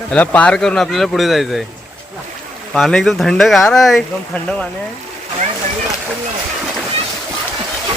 याला पार करून आपल्याला पुढे जायचं आहे पाणी एकदम थंड गार आहे. एकदम थंड पाणी आहे.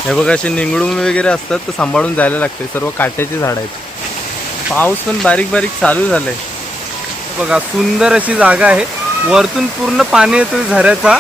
हे बघा असे निंगडून वगैरे असतात तर सांभाळून जायला लागते सर्व काट्याची झाड आहेत. पाऊस पण बारीक बारीक चालू झालाय. बघा सुंदर अशी जागा आहे. वरतून पूर्ण पाणी येतोय झऱ्याचा.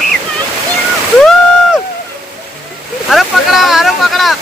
अरे पकडा अरे पकडा.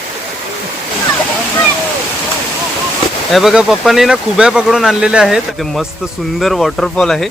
हे बघा पप्पानी ना खुब्या पकडून आणलेल्या आहेत. ते मस्त सुंदर वॉटरफॉल आहे.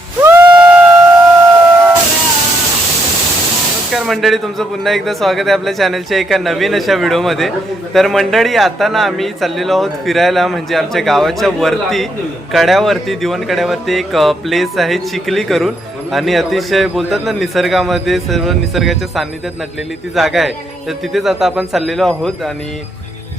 नमस्कार मंडळी तुमचं पुन्हा एकदा स्वागत आहे आपल्या चॅनलच्या एका नवीन अशा व्हिडिओमध्ये. तर मंडळी आता ना आम्ही चाललेलो आहोत फिरायला म्हणजे आमच्या गावाच्या वरती कड्यावरती दिवण कड्यावरती एक प्लेस आहे चिखली करून. आणि अतिशय बोलतात ना निसर्गामध्ये सर्व निसर्गाच्या सान्निध्यात नटलेली ती जागा आहे. तर तिथेच आता आपण चाललेलो आहोत आणि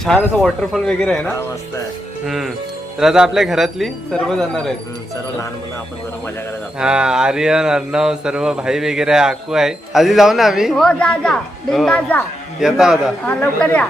छान असं वॉटरफॉल वगैरे आहे ना? मस्त आहे. हम्म. तर आता आपल्या घरातली सर्व जाणार आहेत. हम्म, सर्व लहान मुलं आपण जरा मजा करायला जातो. हा आर्यन अर्णव सर्व भाई वगैरे आहे आकू आहे. आधी जाऊ ना आम्ही? हो जा जा. बिंदास जा. येता होता हा, लवकर या.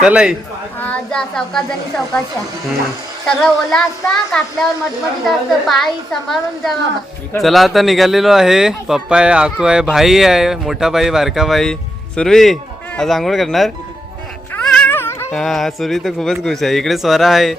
चला. हा, जा सावकाश जणी सावकाश या. हम्म. सगळं ओला असता कातल्यावर मटमटीत असतं. पाय सांभाळून जा. बाबा चला आता निघालेलो आहे. पप्पा आहे आकू आहे भाई आहे मोठा भाई बारका भाई. सुरवी आज आंघोळ करणार? हा सुरवी तर खूपच खुश आहे. इकडे स्वरा आहे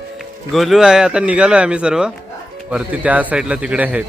गोलू आहे आता निघालो आहे आम्ही सर्व. वरती त्या साईडला तिकडे आहे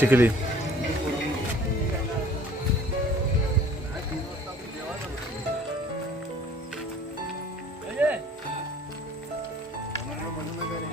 चिखली.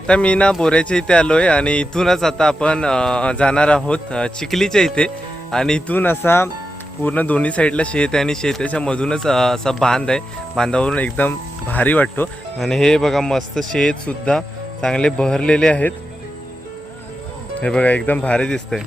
तर मी ना बोऱ्याच्या इथे आलो आहे आणि इथूनच आता आपण जाणार आहोत चिखलीच्या इथे. आणि इथून असा पूर्ण दोन्ही साईडला शेत आहे आणि शेताच्या मधूनच असा बांध आहे. बांधावरून एकदम भारी वाटतो. आणि हे बघा मस्त शेतसुद्धा चांगले बहरलेले आहेत. हे बघा एकदम भारी दिसतंय.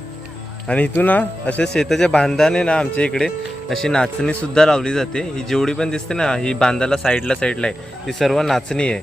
आणि इथून ना अशा शेताच्या बांधाने ना आमच्या इकडे अशी नाचणीसुद्धा लावली जाते. ही जेवढी पण दिसते ना ही बांधाला साईडला साईडला आहे. ती सर्व नाचणी आहे.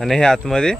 आणि हे आतमध्ये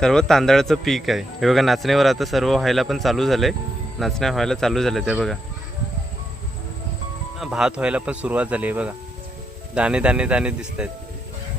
सर्व तांदळाचं पीक आहे. हे बघा नाचण्यावर आता सर्व व्हायला पण चालू झालंय. नाचण्या व्हायला चालू झालंय ते बघा. भात व्हायला पण सुरुवात झाली आहे बघा. दाणे दाणे दाणे दिसत आहेत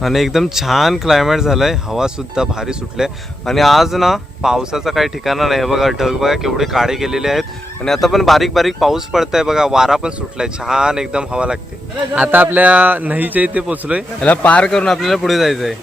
आणि एकदम छान क्लायमेट झालंय. हवा सुद्धा भारी सुटले आणि आज ना पावसाचा काही ठिकाणं नाही. बघा ढग बघा केवढे काळे गेलेले आहेत. आणि आता पण बारीक बारीक पाऊस पडतंय बघा. वारा पण सुटलाय. छान एकदम हवा लागते. आता आपल्या नहीच्या इथे पोहोचलोय. याला पार करून आपल्याला पुढे जायचंय.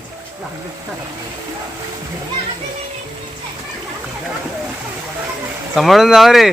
सांभाळून जा रे.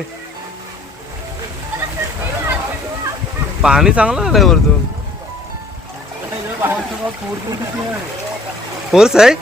पाणी चांगलं आलंय वरतून. फोर्स आहे?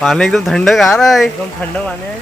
पाणी एकदम थंड गार आहे. एकदम थंड पाणी आहे.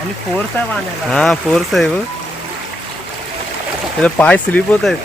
आणि फोर्स आहे पाण्याला. हा फोर्स आहे बघ. त्याला पाय स्लिप होत आहेत.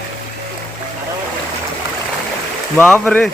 बाप रे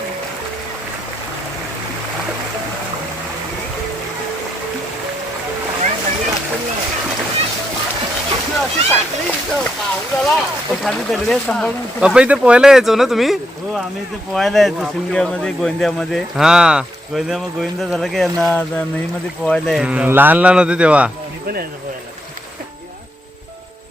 पप्पा इथे पोहायला यायचो ना तुम्ही? हो आम्ही ते पोहायला शिमग्यामध्ये गोंद्यामध्ये. हा. गोंद्या मग गोविंदा झाला की ना नदीमध्ये पोहायला यायचं. लहान लहान होते तेव्हा. यायचं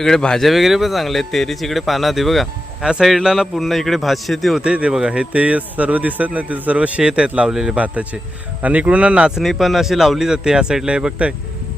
इकडे भाज्या वगैरे पण चांगल्या आहेत. तेरीची इकडे पानं होती बघा. ह्या साईडला ना पूर्ण इकडे भात शेती होते. ते बघा हे ते सर्व दिसतात ना ते सर्व शेत आहेत लावलेले भाताचे. आणि इकडून ना नाचणी पण अशी लावली जाते ह्या साईडला हे बघताय?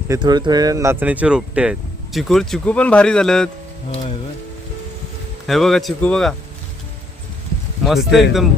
हे थोडे थोडे नाचणीचे रोपटे आहेत. चिकू चिकू पण भारी झालं हे बघा चिकू बघा. मस्त. एकदम.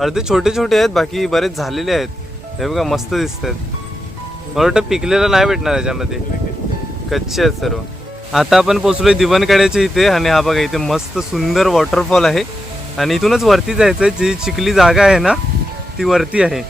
अर्धे छोटे छोटे आहेत बाकी बरेच झालेले आहेत. हे बघा मस्त दिसत आहेत मला वाटतं पिकलेलं नाही भेटणार याच्यामध्ये. कच्चे आहेत सर्व. आता आपण पोचलोय दिवणकड्याच्या इथे आणि हा बघा इथे मस्त सुंदर वॉटरफॉल आहे. आणि इथूनच वरती जायचं जी चिखली जागा आहे ना ती वरती आहे.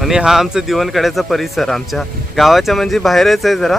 आणि हा आमचा दिवणकड्याचा परिसर आमच्या गावाच्या म्हणजे बाहेरच आहे जरा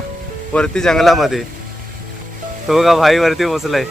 वरती जंगलामध्ये. तो बघा भाई वरती पोचलाय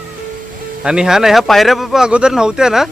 आणि ह्या ना ह्या पायऱ्या बाबा अगोदर नव्हत्या ना?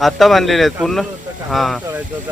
आता बांधलेल्या आहेत. पूर्ण हा.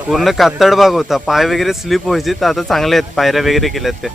पूर्ण कातड भाग होता. पाय वगैरे स्लिप व्हायचे तर आता चांगले आहेत. पायऱ्या वगैरे केल्यात ते.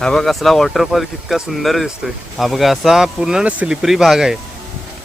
हा बघ असला वॉटरफॉल कितका सुंदर दिसतोय. हा बघा असा पूर्ण स्लिपरी भाग आहे.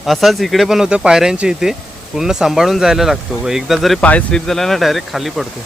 असाच इकडे पण होतं पायऱ्यांच्या इथे. पूर्ण सांभाळून जायला लागतो. एकदा जरी पाय स्लिप झाला ना डायरेक्ट खाली पडतो.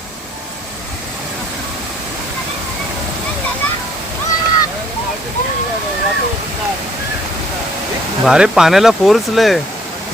भारे पाण्याला फोर्स लय.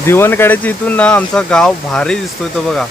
दिवणकाड्याच्या इथून ना आमचा गाव भारी दिसतोय तो बघा.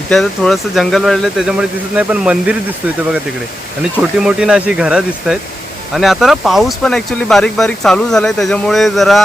इथे आता थोडंसं जंगल वाढलं त्याच्यामुळे दिसत नाही पण मंदिर दिसतोय ते बघा तिकडे. आणि छोटी मोठी ना अशी घरं दिसत आहेत आणि आता ना पाऊस पण ॲक्च्युली बारीक बारीक चालू झालाय त्याच्यामुळे जरा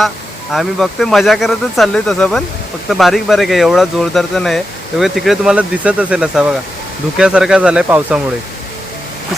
आम्ही बघतोय मजा करतच चाललोय तसं पण. फक्त बारीक बारीक आहे एवढा जोरदार तर नाही. तेव्हा तिकडे तुम्हाला दिसत असेल असा बघा. धुक्यासारखा झालाय पावसामुळे.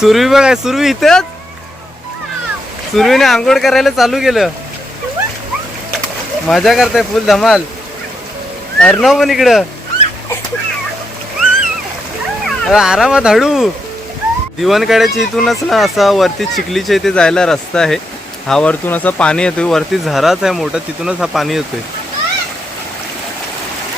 सुरवी बघाय सुरवी इथेच? सुरवीने आंघोळ करायला चालू केलं. मजा करताय फुल धमाल. अर्णव पण इकडं. अरे आरामात हळू. दिवणकाड्याच्या इथूनच ना असा वरती चिखलीच्या इथे जायला रस्ता आहे. हा वरतून असा पाणी येतोय. वरती झराच आहे मोठा. तिथूनच हा पाणी येतोय.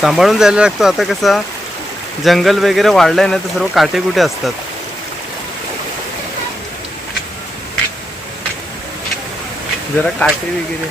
सांभाळून जायला लागतो. आता कसा जंगल वगैरे वाढलंय ना तर सर्व काटे कुठे असतात. जरा काटे वगैरे.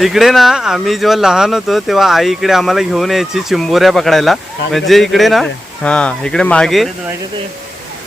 इकडे ना आम्ही जेव्हा लहान होतो तेव्हा आई इकडे आम्हाला घेऊन यायची चिंबोऱ्या पकडायला. म्हणजे इकडे ना हा इकडे मागे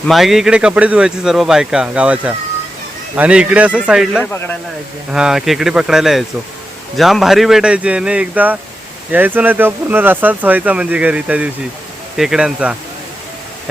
मागे इकडे कपडे धुवायचे सर्व बायका गावाच्या. आणि इकडे असं साईडला हा खेकडे पकडायला यायचो. जाम भारी भेटायचे. आणि एकदा यायचो ना तेव्हा पूर्ण रसाच व्हायचा म्हणजे घरी त्या दिवशी खेकड्यांचा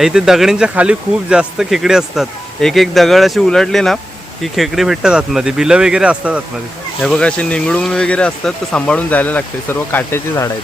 इथे दगडींच्या खाली खूप जास्त खेकडे असतात. एक एक दगड अशी उलटले ना की खेकडे भेटतात आतमध्ये बिलं वगैरे असतात आतमध्ये. हे बघा असे निंगडून वगैरे असतात तर सांभाळून जायला लागते. सर्व काट्याची झाड आहेत.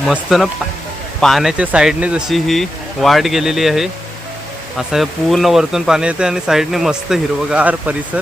मस्त ना पा- पाण्याच्या साईडने जशी ही वाढ गेलेली आहे असं हे पूर्ण वरतून पाणी येते आणि साईडने मस्त हिरवगार परिसर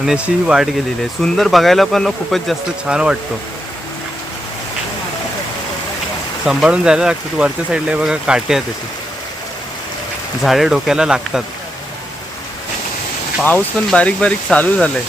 आणि अशी ही वाट गेलेली आहे. सुंदर बघायला पण खूपच जास्त छान वाटतो. सांभाळून जायला लागतं. वरच्या साईडला हे बघा काटे आहेत अशी. झाडे डोक्याला लागतात. पाऊस पण बारीक बारीक चालू झालाय.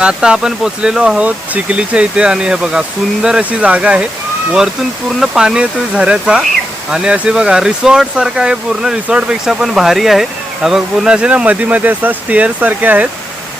आता आपण पोचलेलो आहोत चिखलीच्या इथे आणि हे बघा सुंदर अशी जागा आहे. वरतून पूर्ण पाणी येतोय झऱ्याचा. आणि असे बघा रिसॉर्ट सारखं आहे पूर्ण रिसॉर्टपेक्षा पण भारी आहे. हा पूर्ण असे ना मध्ये मध्ये असं स्टेअर सारखे आहेत.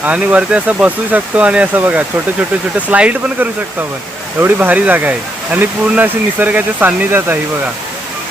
आणि वरती असं बसू शकतो आणि असं बघा छोटे छोटे छोटे स्लाईड पण करू शकतो आपण. एवढी भारी जागा आहे. आणि पूर्ण अशी निसर्गाच्या सान्निध्यात आहे बघा.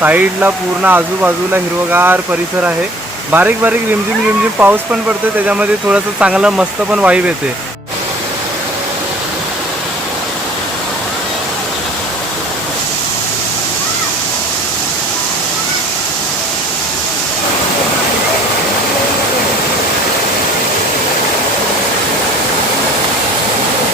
साईडला पूर्ण आजूबाजूला हिरवगार परिसर आहे. बारीक बारीक रिमझिम रिमझिम पाऊस पण पडतो त्याच्यामध्ये थोडंसं चांगलं मस्त पण वाईब येते.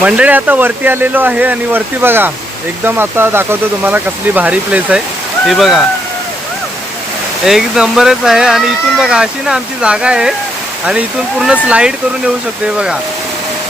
मंडळी आता वरती आलेलो आहे आणि वरती बघा एकदम आता दाखवतो तुम्हाला कसली भारी प्लेस आहे. हे बघा. एक नंबरच आहे आणि इथून बघा अशी ना आमची जागा आहे. आणि इथून पूर्ण स्लाईड करून येऊ शकतो हे बघा.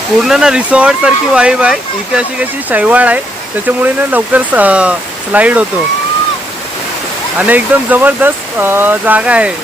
पूर्ण ना रिसॉर्ट सारखी वाईब आहे. इथे अशी कशी शैवाळ आहे. त्याच्यामुळे ना लवकर स्लाईड होतो. आणि एकदम जबरदस्त जागा आहे.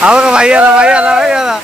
हा बघा भाई आला भाई आला भाई आला.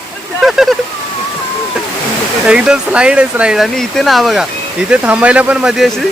एकदम स्लाईड आहे स्लाईड आणि इथे ना बघा इथे थांबायला पण मध्ये अशी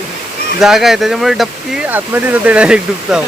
जागा आहे त्याच्यामुळे डबकी आतमध्ये जाते डायरेक्ट डुबता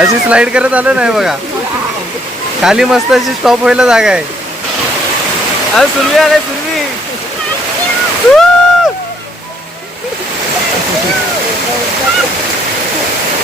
अशी स्लाईड करत आलं नाही बघा. खाली मस्त अशी स्टॉप व्हायला जागा आहे. अरे सुरवी आलाय सुरवी.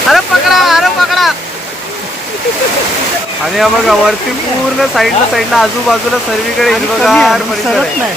अरे पकडा अरे पकडा. आणि हा बघा वरती पूर्ण साईडला साईडला आजूबाजूला सर्वीकडे हिरवगार परिसर आहे.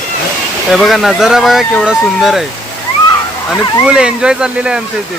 हे बघा नजारा बघा केवढा सुंदर आहे. आणि फुल एन्जॉय चाललेलं आहे आमच्या इथे.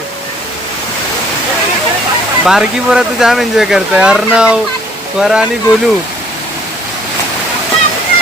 बारकी पोरं तर जाम एन्जॉय करताय. अर्णव स्वरा आणि गोलू.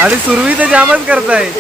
आणि सुरवी तर जामच करताय.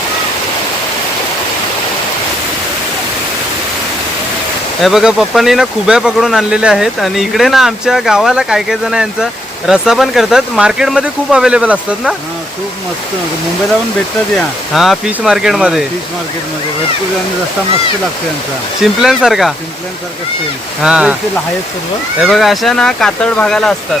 हे बघा पप्पांनी ना खुब्या पकडून आणलेल्या आहेत आणि इकडे ना आमच्या गावाला काय काय जण यांचा रस्सा पण करतात. मार्केटमध्ये खूप अवेलेबल असतात ना? हा खूप मस्त. मुंबईला पण भेटतात या. हा फिश मार्केटमध्ये फिश मार्केटमध्ये भरपूर आणि रस्ता मस्त लागतो यांचा. शिंपल्यांसारखा हा. सेम इथे आहेत सर्व. हे बघा अशा ना कातळ भागाला असतात.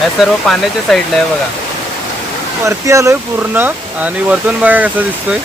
हे सर्व पाण्याच्या साईडला आहे बघा. वरती आलोय पूर्ण. आणि वरतून बघा कसं दिसतोय.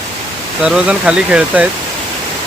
सर्वजण खाली खेळतायत.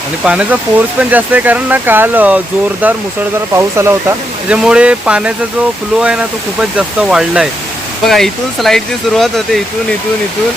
आणि पाण्याचा फोर्स पण जास्त आहे कारण ना काल जोरदार मुसळधार पाऊस आला होता. त्याच्यामुळे पाण्याचा जो फ्लो आहे ना तो खूपच जास्त वाढला आहे. बघा इथून स्लाईडची सुरुवात होते. इथून इथून इथून.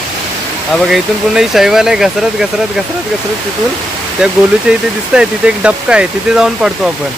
हा बघा इथून पूर्ण ही शैवाल आहे घसरत घसरत घसरत घसरत तिथून. त्या गोलूच्या इथे दिसत आहे तिथे एक डबका आहे. तिथे जाऊन पडतो आपण.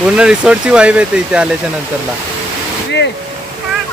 पूर्ण रिसॉर्टची वाईब येते इथे आल्याच्या नंतरला.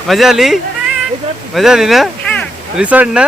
मजा आली? मजा आली ना? रिसॉर्ट ना?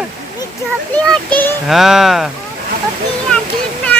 हा होती आधी ना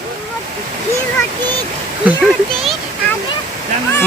ही होती ही होती आणि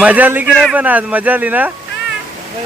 मजा आली की नाही पण आज? मजा आली ना?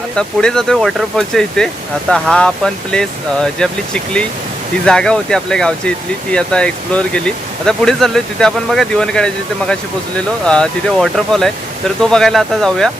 आता पुढे जातोय वॉटरफॉलच्या इथे. आता हा आपण प्लेस जी आपली चिखली ही जागा होती आपल्या गावची इथली ती आता एक्सप्लोअर केली. आता पुढे चाललोय तिथे आपण बघा दिवणकाड्याच्या तिथे मगाशी पोचलेलो तिथे वॉटरफॉल आहे. तर तो बघायला आता जाऊया.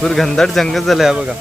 पूर घनदाट जंगल झालं आहे बघा.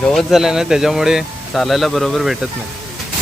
गवत झालंय. ना त्याच्यामुळे चालायला बरोबर भेटत नाही.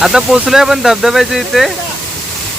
आता पोचलोय आपण धबधब्याच्या इथे.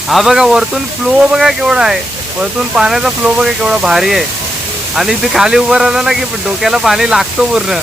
हा बघा वरतून फ्लो बघा केवढा आहे. वरतून पाण्याचा फ्लो बघा केवढा भारी आहे. आणि इथे खाली उभं राहिलं ना की डोक्याला पाणी लागतो पूर्ण.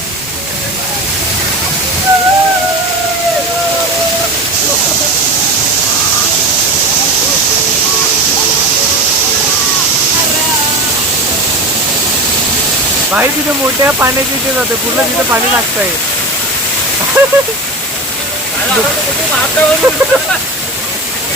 भाई तिथे मोठ्या पाण्याची इथे जाते. पूर्ण तिथे पाणी लागतंय.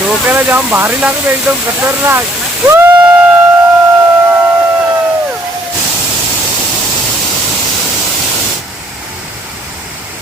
डोक्याला जाम भारी लागतं एकदम खतरनाक.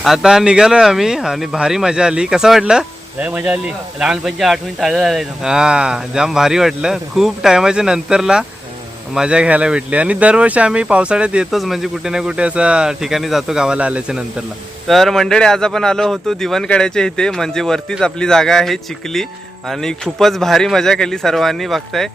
आता निघालोय आम्ही आणि भारी मजा आली. कसं वाटलं? लय मजा आली. लहानपणच्या आठवणी ताज्या झाल्या एकदम. हा जाम भारी वाटलं. खूप टायमाच्या नंतरला मजा घ्यायला भेटली. आणि दरवर्षी आम्ही पावसाळ्यात येतोच म्हणजे कुठे ना कुठे असं ठिकाणी जातो गावाला आल्याच्या नंतरला. तर मंडळी आज आपण आलो होतो दिवणकड्याच्या इथे म्हणजे वरतीच आपली जागा आहे चिखली. आणि खूपच भारी मजा केली सर्वांनी बघताय.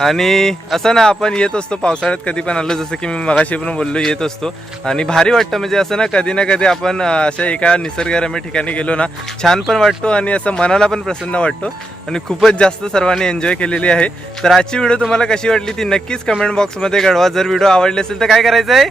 आणि असं ना आपण येत असतो पावसाळ्यात कधी पण आलो जसं की मी मगाशी पण बोललो येत असतो. आणि भारी वाटतं म्हणजे असं ना कधी ना कधी आपण अशा एका निसर्गरम्य ठिकाणी गेलो ना छान पण वाटतो आणि असं मनाला पण प्रसन्न वाटतो. आणि खूपच जास्त सर्वांनी एन्जॉय केलेली आहे. तर आजची व्हिडिओ तुम्हाला कशी वाटली ती नक्कीच कमेंट बॉक्समध्ये कळवा. जर व्हिडिओ आवडली असेल तर काय करायचं आहे?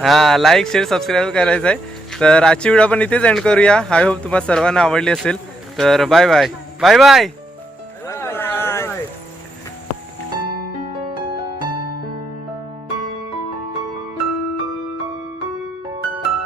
हा लाईक शेअर सबस्क्राईब करायचं आहे. तर आजची व्हिडिओ आपण इथेच एंड करूया. आय होप तुम्हाला सर्वांना आवडली असेल. तर बाय बाय बाय बाय